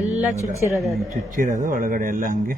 ಎಲ್ಲ ಚುಚ್ಚಿರೋದು. ಚುಚ್ಚಿರೋದು ಒಳಗಡೆ ಎಲ್ಲ ಹಂಗೆ.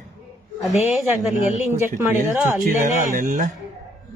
ಅದೇ ಜಾಗದಲ್ಲಿ ಎಲ್ಲಿ ಇಂಜೆಕ್ಟ್ ಮಾಡಿದಾರೋ ಅಲ್ಲೇನೆ ಅಲ್ಲೆಲ್ಲ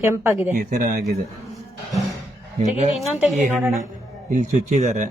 ಕೆಂಪಾಗಿದೆ. ಈ ತರ ಆಗಿದೆ. ಇನ್ನೊಂದು ನೋಡೋಣ. ಇಲ್ಲಿ ಚುಚ್ಚಿದ್ದಾರೆ.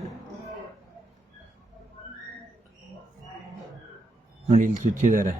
ನೋಡಿ ಇಲ್ಲಿ ಚುಚ್ಚಿದ್ದಾರೆ.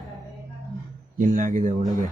ಇಲ್ಲಾಗಿದೆ ಒಳಗೆ.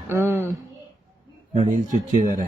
ನೋಡಿ ಇಲ್ಲಿ ಚುಚ್ಚಿದ್ದಾರೆ.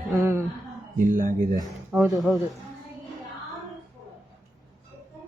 ಇಲ್ಲಾಗಿದೆ. ಹೌದು ಹೌದು.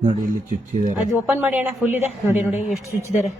ನೋಡಿ ಇಲ್ಲಿ ಚುಚ್ಚಿದ್ದಾರೆ. ಅದು ಓಪನ್ ಮಾಡಿ ಅಣ್ಣ ಫುಲ್ ಇದೆ. ನೋಡಿ ನೋಡಿ ಎಷ್ಟು ಚುಚ್ಚಿದ್ದಾರೆ.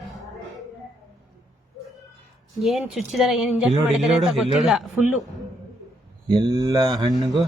ಏನ್ ಚುಚ್ಚಿದ್ದಾರೆ ಏನ್ ಇಂಜೆಕ್ಟ್ ಮಾಡಿದ್ದಾರೆ ಅಂತ ಗೊತ್ತಿಲ್ಲ. ಫುಲ್ಲು ಎಲ್ಲ ಹಣ್ಣಿಗೂ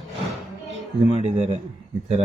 ಇದು ಮಾಡಿದ್ದಾರೆ ಈ ತರ.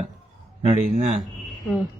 ನೋಡಿ ಇನ್ನ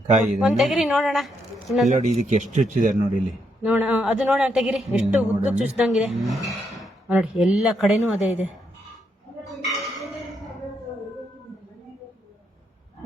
ಕಾಯಿ ಒಂದ್ ತೆಗಿರಿ ನೋಡೋಣ. ನೋಡಿ ಇದಕ್ಕೆ ಎಷ್ಟು ಚುಚ್ಚಿದ್ದಾರೆ ನೋಡಿ ಇಲ್ಲಿ. ನೋಡ ಅದು ನೋಡೋಣ ತೆಗಿರಿ. ಎಷ್ಟು ಉದ್ದ ಚುಚ್ಚಿದಂಗಿದೆ. ನೋಡಿ ಎಲ್ಲ ಕಡೆನೂ ಅದೇ ಇದೆ.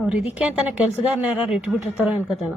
ಅವ್ರು ಇದಕ್ಕೆ ಅಂತಾನೆ ಕೆಲ್ಸಗಾರನ ಯಾರು ಇಟ್ಬಿಟ್ಟಿರ್ತಾರೋ ಅನ್ಕೋತಾನ.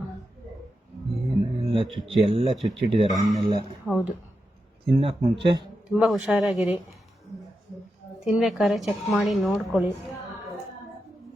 ಏನೆಲ್ಲ ಚುಚ್ಚಿ ಎಲ್ಲ ಚುಚ್ಚಿಟ್ಟಿದ್ದಾರೆ ಹಣ್ಣೆಲ್ಲ ಹೌದು. ತಿನ್ನಕ್ಕೆ ಮುಂಚೆ ತುಂಬ ಹುಷಾರಾಗಿರಿ. ತಿನ್ಬೇಕಾದ್ರೆ ಚೆಕ್ ಮಾಡಿ ನೋಡ್ಕೊಳ್ಳಿ.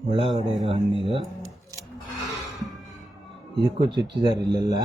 ಒಳಗಡೆ ಇರೋ ಹಣ್ಣಿದು. ಇದಕ್ಕೂ ಚುಚ್ಚಿದ್ದಾರೆ ಇಲ್ಲೆಲ್ಲ.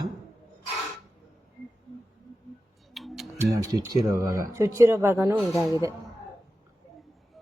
ಇಲ್ಲಿ ಚುಚ್ಚಿರೋ ಭಾಗ. ಚುಚ್ಚಿರೋ ಭಾಗನೂ ಇದಾಗಿದೆ.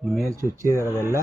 ಮೇಲೆ ಚುಚ್ಚಿರೋದೆಲ್ಲ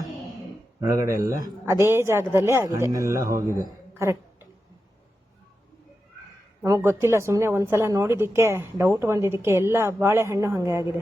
ಒಳಗಡೆ ಎಲ್ಲ ಅದೇ ಜಾಗದಲ್ಲೇ ಆಗಿದೆ. ಹಣ್ಣೆಲ್ಲ ಹೋಗಿದೆ. ಕರೆಕ್ಟ್. ನಮಗೆ ಗೊತ್ತಿಲ್ಲ ಸುಮ್ಮನೆ ಒಂದ್ಸಲ ನೋಡಿದ್ದಕ್ಕೆ ಡೌಟ್ ಬಂದಿದ್ದಕ್ಕೆ ಎಲ್ಲ ಬಾಳೆಹಣ್ಣು ಹಾಗೆ ಆಗಿದೆ.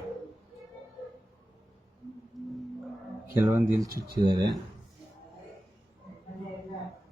ಕೆಲವೊಂದು ಇಲ್ಲಿ ಚುಚ್ಚಿದ್ದಾರೆ.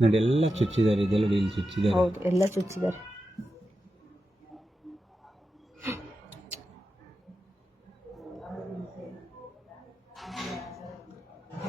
ನೋಡಿ ಎಲ್ಲ ಚುಚ್ಚಿದ್ದಾರೆ ಇದೆಲ್ಲ ಇಲ್ಲಿ ಚುಚ್ಚಿದ್ದಾರೆ. ಹೌದು ಎಲ್ಲ ಚುಚ್ಚಿದ್ದಾರೆ.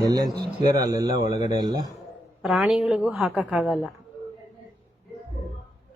ಎಲ್ಲೆಲ್ಲಿ ಚುಚ್ಚಿದ್ದಾರೆ ಅಲ್ಲೆಲ್ಲ ಒಳಗಡೆ ಎಲ್ಲ ಪ್ರಾಣಿಗಳಿಗೂ ಹಾಕಕ್ಕಾಗಲ್ಲ.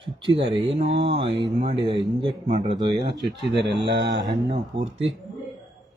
ಚುಚ್ಚಿದ್ದಾರೆ. ಏನೋ ಇದು ಮಾಡಿದ್ದಾರೆ ಇಂಜೆಕ್ಟ್ ಮಾಡಿರೋದು ಏನೋ ಚುಚ್ಚಿದ್ದಾರೆ ಎಲ್ಲ ಹಣ್ಣು ಪೂರ್ತಿ.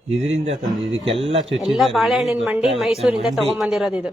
ಇದರಿಂದ ತಂದು ಇದಕ್ಕೆಲ್ಲ ಎಲ್ಲ ಚುಚ್ಚಿದ್ದಾರೆ ಬಾಳೆಹಣ್ಣಿನ ಮಂಡಿ ಮೈಸೂರಿಂದ ತಗೊಂಬಂದಿರೋದು ಇದು.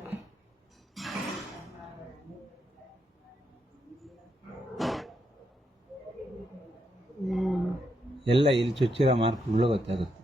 ಎಲ್ಲ ಇಲ್ಲಿ ಚುಚ್ಚಿರೋ ಮಾರ್ಕ್ಗಳು ಗೊತ್ತಾಗುತ್ತೆ.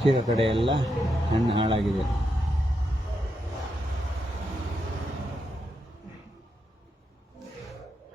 ಚುಚ್ಚಿರೋ ಕಡೆ ಎಲ್ಲ ಹಣ್ಣು ಹಾಳಾಗಿದೆ.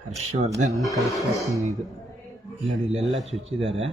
ಹರ್ಷವರ್ಧನ್ ಕಳಿಸ್ಬೇಕು ಇದು. ನೋಡಿ ಇಲ್ಲೆಲ್ಲ ಚುಚ್ಚಿದ್ದಾರೆ.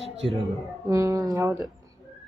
ಚುಚ್ಚಿರೋದು. ಹ್ಮ್ ಹೌದು.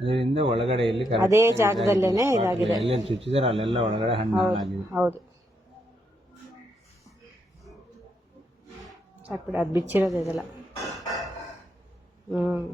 ಅದರಿಂದ ಒಳಗಡೆ ಇಲ್ಲಿ correct ಅದೇ ಆಗಿ ಜಾಗದಲ್ಲೇನೆ ಇದಾಗಿದೆ. ಎಲ್ಲೆಲ್ಲಿ ಚುಚ್ಚಿದಾರೆ ಅಲ್ಲೆಲ್ಲ ಒಳಗಡೆ ಹಣ್ಣು ಹಾಳಾಗಿದೆ ಹೌದು. ಸಾಕ್ಬಿಡಿ ಅದು ಬಿಚ್ಚಿರೋದು ಇದೆಲ್ಲ. ಹ್ಮ್.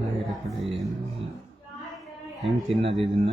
ಬೇರೆ ಕಡೆ ಏನು ಇಲ್ಲ. ಹೆಂಗೆ ತಿನ್ನೋದು ಇದನ್ನ?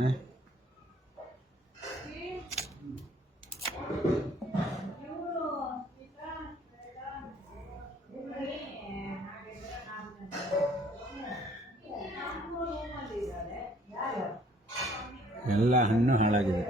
ಎಲ್ಲ ಹಣ್ಣು ಹಾಳಾಗಿದೆ.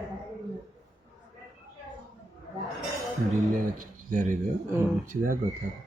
ನೋಡಿ ಇಲ್ಲೇ ಹಚ್ಚಿದ್ದಾರೆ ಇದು. ಹಚ್ಚಿದಾಗ ಗೊತ್ತಾಗುತ್ತೆ.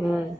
ನೋಡಿ.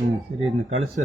ಹ್ಞೂ ಸರಿ ಇದನ್ನ ಕಳಿಸು.